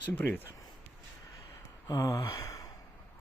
Всім привіт.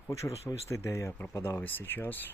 Хочу розповісти, де я пропадав весь цей час.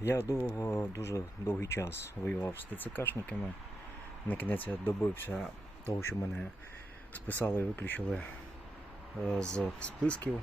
Я довго, дуже довгий час воював з ТЦКшниками. На кінець я добився того, що мене списали і виключили е, з списків.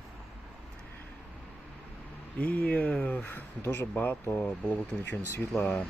І е, дуже багато було виключень світла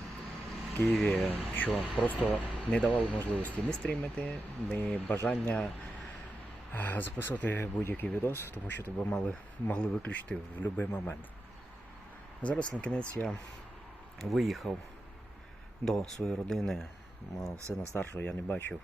в Києві, що просто не давали можливості ні стрімити, ні бажання е, записувати будь-який відос, тому що тебе мали, могли виключити в будь-який момент. Зараз на кінець я виїхав до своєї родини. Мого Сина старшого я не бачив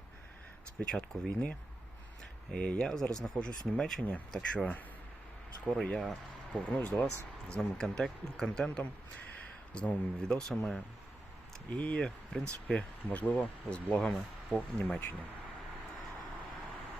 з початку війни. І я зараз знаходжусь в Німеччині, так що скоро я повернусь до вас з новим контентом, з новими відосами і, в принципі, можливо, з блогами по Німеччині.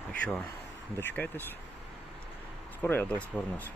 Так що дочекайтесь. Скоро я до вас повернусь.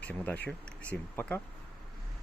Всім удачі, всім пока.